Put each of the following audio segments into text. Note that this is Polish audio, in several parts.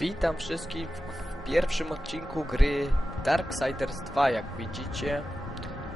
Witam wszystkich w pierwszym odcinku gry Darksiders 2, jak widzicie.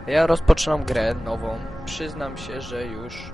Ja rozpoczynam grę nową. Przyznam się, że już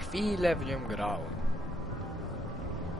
chwilę w nią grałem.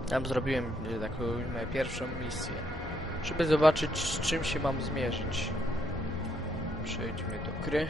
Tam zrobiłem, tak moją pierwszą misję. Żeby zobaczyć, z czym się mam zmierzyć. Przejdźmy do gry.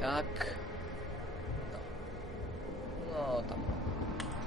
Tak. No. No tam.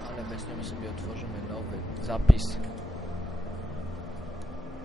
Ale weźmiemy sobie, otworzymy nowy zapis.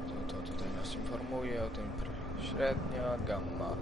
To, to tutaj nas informuje o tym średnia, gamma.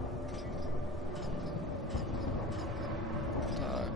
Tak.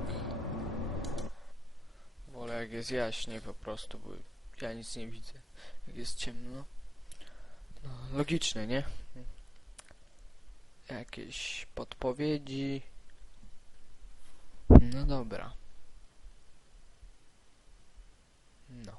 Wolę jak jest jaśnie po prostu, bo ja nic nie widzę. Jak jest ciemno. No, logiczne, nie? Jakieś podpowiedzi. No dobra. No.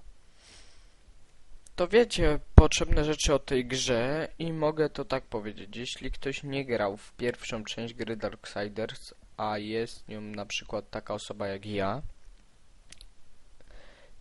To wiecie potrzebne rzeczy o tej grze i mogę to tak powiedzieć. Jeśli ktoś nie grał w pierwszą część gry Darksiders, a jest nią na przykład taka osoba jak ja,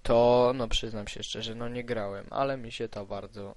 to no przyznam się szczerze, no nie grałem, ale mi się ta bardzo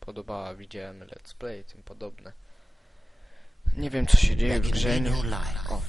podobała. Widziałem let's play i tym podobne. Nie wiem co się dzieje w grze. O.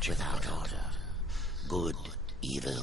Good, evil,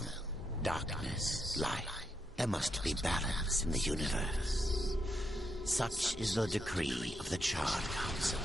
darkness, light. There must be balance in the universe. Such is the decree of the Charred Council,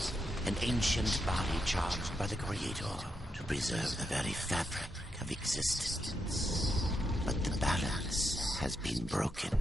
an ancient body charged by the Creator to preserve the very fabric of existence. But the balance has been broken.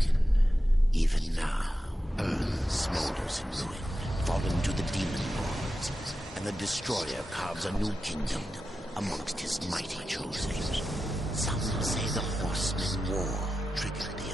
Even now, Earth smolders in ruin, fallen to the demon lords, and the Destroyer carves a new kingdom amongst his mighty chosen. Some say the Horseman War triggered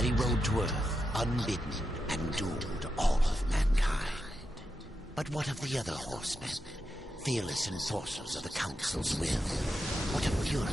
that he rode to Earth unbidden and doomed all of mankind. But what of the other horsemen, fearless enforcers of the Council's will? What of fury,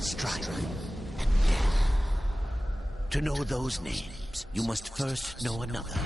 strife, and death? To know those names, you must first know another.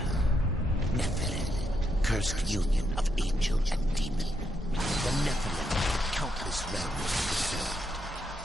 Nephilim, cursed union of angel and demon. The Nephilim the countless realms preserved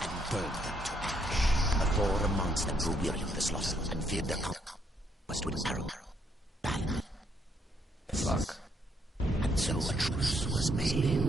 and burned them to. The four amongst them grew weary of the slaughter and feared their conquest with narrow battle. Fuck. And so a truce was made.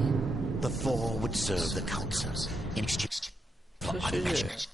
The four would serve the council in exchange for Co się dzieje? unimaginable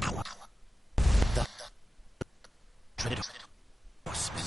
power. The dreaded horsemen.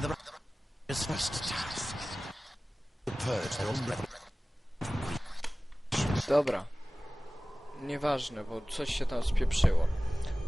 The Raptors' first task to purge their own revel. Dobra. Nieważne, bo coś się tam spieprzyło.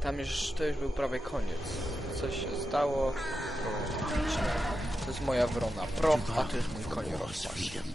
Tam już, to już był prawie koniec. Coś się stało. To, to jest moja wrona pro, a to jest mój koń War's rozpacz. freedom.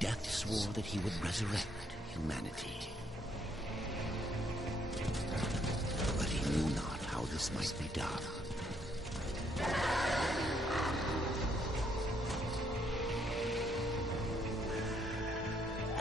Death swore that he would resurrect humanity. But he knew not how this might be done.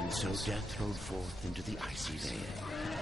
And so death rode forth into the icy veil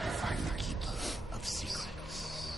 to find the keeper of secrets.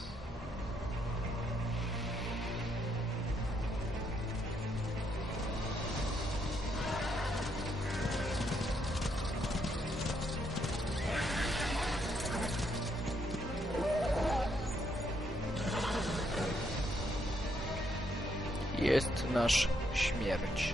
Jest nasz śmierć.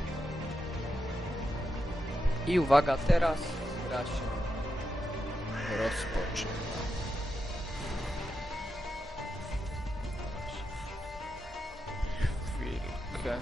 I uwaga, teraz gra się rozpoczyna. Chwilkę.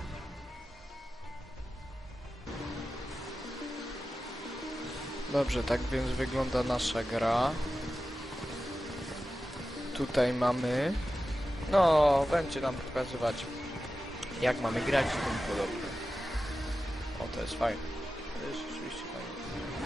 Dobrze, tak więc wygląda nasza gra. Tutaj mamy... No, będzie nam pokazywać jak mamy grać i tym podobne. O, to jest fajne.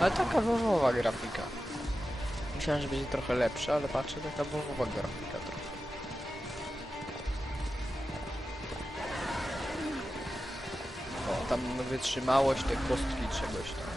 Ale taka wowowa grafika. Myślałem, że będzie trochę lepsza, ale patrzę, taka wowowa grafika trochę. O, tam wytrzymałość, te kostki czegoś tam.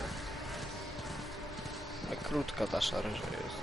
Ale krótka ta szarża jest.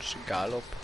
Czy galop?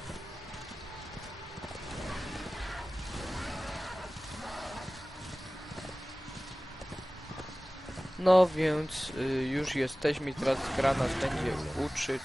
No więc y, już jesteśmy, teraz gra nas będzie uczyć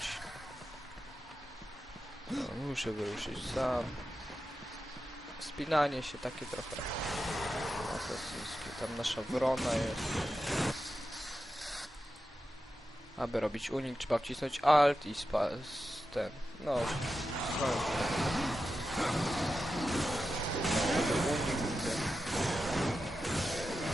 Muszę wyruszyć sam. Spinanie się takie trochę asesyńskie. Tam nasza wrona jest. Aby robić unik, trzeba wcisnąć Alt i spa ten. No. no.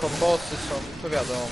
Kombosy są, to wiadomo.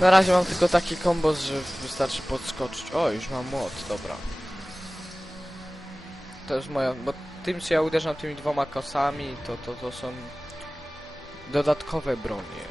Na razie mam tylko taki kombos, że wystarczy podskoczyć. O, już mam młot, dobra. To jest moja, bo tym co ja uderzam tymi dwoma kosami, to, to, to są dodatkowe bronie.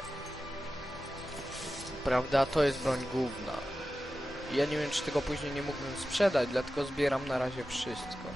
Prawda, to jest broń główna. Ja nie wiem, czy tego później nie mógłbym sprzedać, dlatego zbieram na razie wszystko.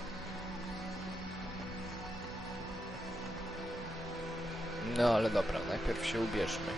No ale dobra, najpierw się ubierzmy.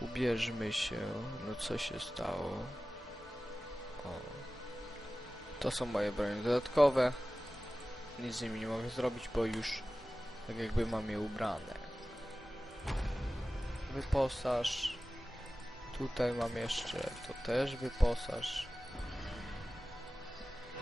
Ubierzmy się. No co się stało? O. To są moje bronie dodatkowe. Nic z nimi nie mogę zrobić, bo już tak jakby mam je ubrane. Wyposaż. Tutaj mam jeszcze, to też wyposaż.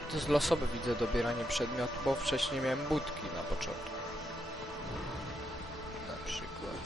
To jest losowe widzę dobieranie przedmiotu, bo wcześniej miałem budki na początku. Na przykład.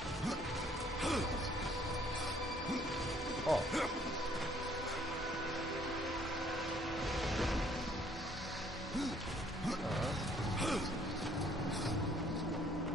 O!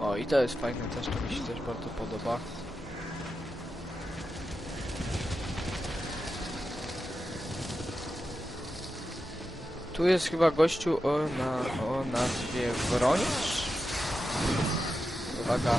O, i to jest fajne też, to mi się też bardzo podoba. Tu jest chyba gościu o, na, o nazwie Wroniarz? Uwaga.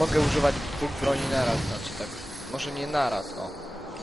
Mogę używać dwóch broni naraz, znaczy tak, może nie naraz, o.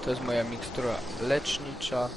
To jest moja mikstura lecznicza.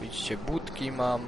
Widzicie, budki mam.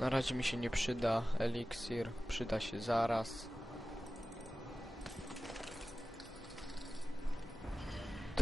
Na razie mi się nie przyda eliksir, przyda się zaraz.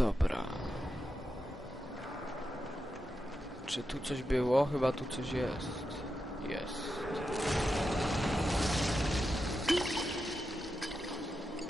Dobra. Czy tu coś było? Chyba tu coś jest. Jest.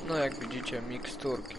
No jak widzicie, miksturki.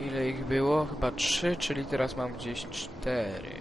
Ile ich było? Chyba trzy, czyli teraz mam gdzieś cztery.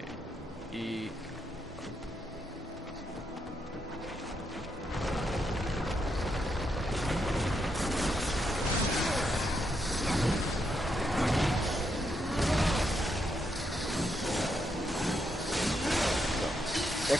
I...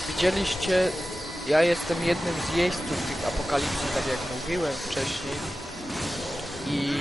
Jak widzieliście, ja jestem jednym z jeźdźców tych apokalipsy, tak jak mówiłem wcześniej. I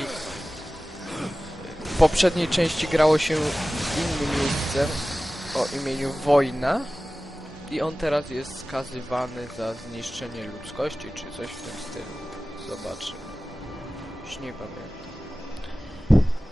w poprzedniej części grało się innym miejscem o imieniu Wojna. I on teraz jest skazywany za zniszczenie ludzkości, czy coś w tym stylu. Zobaczymy. Już nie pamiętam.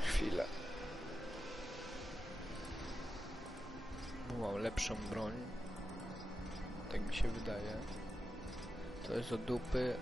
Chwilę. Bo lepszą broń. Tak mi się wydaje. To jest od dupy.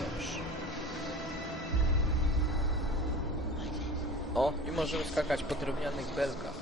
Dobrze. O, i możemy skakać po drewnianych belkach.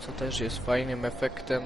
Co też jest fajnym efektem.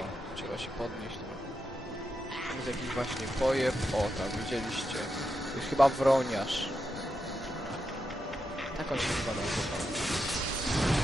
O, trzeba się podnieść. Tam jest jakiś właśnie pojeb. O, tam widzieliście. To jest chyba wroniarz. Tak on się chyba nazywa.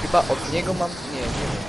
Chyba od niego mam... Nie, nie wiem.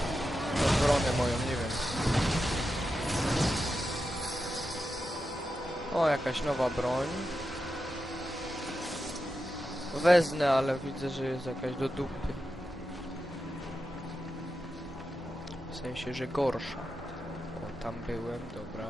Tą wronę moją, nie wiem. O, jakaś nowa broń. Wezmę, ale widzę, że jest jakaś do dupy. W sensie, że gorsza. O, tam byłem, dobra.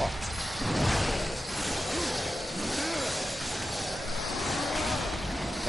O.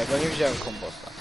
Tego nie wziąłem kombosa.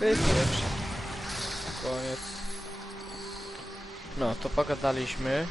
Lepszy. Koniec. No, to pogadaliśmy.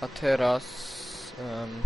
A teraz... em,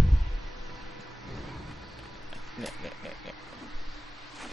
Nie, nie, nie, nie.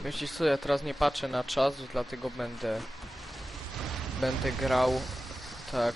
Wiecie co, ja teraz nie patrzę na czas, dlatego będę... Będę grał tak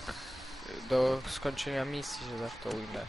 do skończenia misji, tak to ujmę.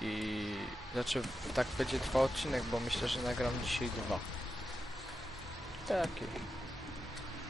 I... Znaczy, tak będzie trwał odcinek, bo myślę, że nagram dzisiaj dwa. Taki.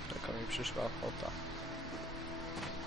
Taka mi przyszła ochota.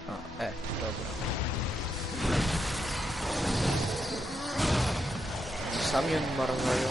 A, e, dobra. Sami oni marnują.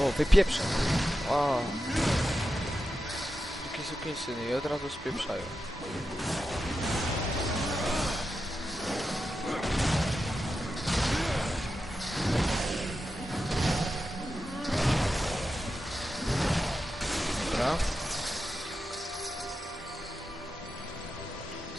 O, wypieprzę. O. Takie sukiensyny i od razu spieprzają. Dobra.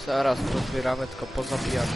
Zaraz rozbieramy, tylko pozabijamy.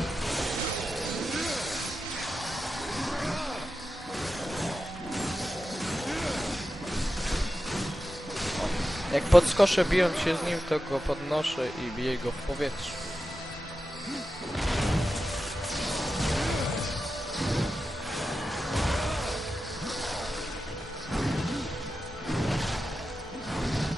Jak podskoszę bijąc się z nim, to go podnoszę i biję go w powietrzu.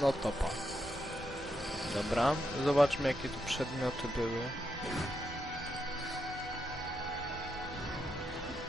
No topa. Dobra, zobaczmy jakie tu przedmioty były.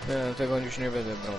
Nie, tego już nie będę brał.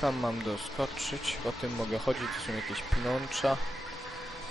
Tam mam doskoczyć, po tym mogę chodzić, to są jakieś pinącza.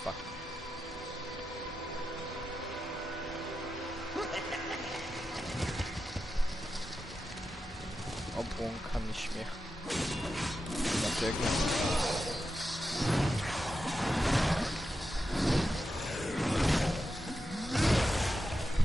Fuck. Obłąkany śmiech.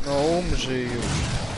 No umrzyj już.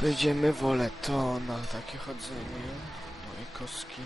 To idziemy wolę to na takie chodzenie. No i koski.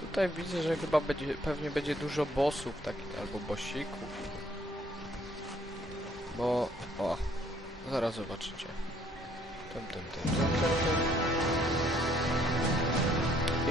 Tutaj widzę, że chyba będzie, pewnie będzie dużo bossów takich, albo bossików. Bo, o, zaraz zobaczycie. Tym, tym, tym, tym, tym.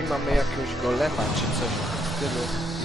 I mamy jakiegoś golema, czy coś w tym stylu.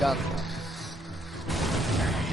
Giganta.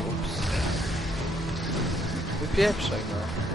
Ups. Wypieprzaj, no.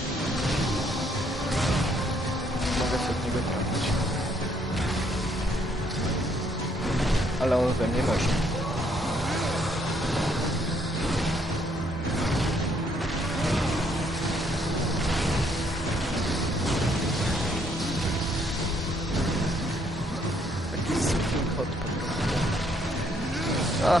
A.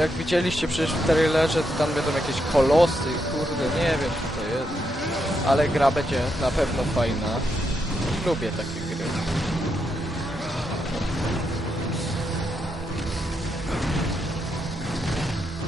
Jak widzieliście przecież w trailerze, to tam będą jakieś kolosy, kurde, nie wiem co to jest. Ale gra będzie na pewno fajna. Lubię takie gry.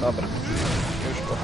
Dobra, już po.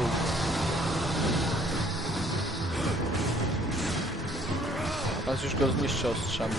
Teraz już go zniszczę ostrzami.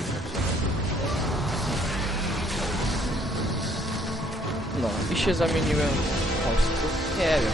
No, i się zamieniłem w monstru. Nie wiem,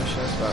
jak się nazywa.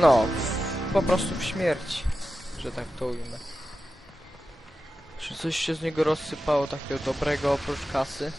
No, w, po prostu w śmierć, że tak to ujmę. Czy coś się z niego rozsypało takiego dobrego oprócz kasy?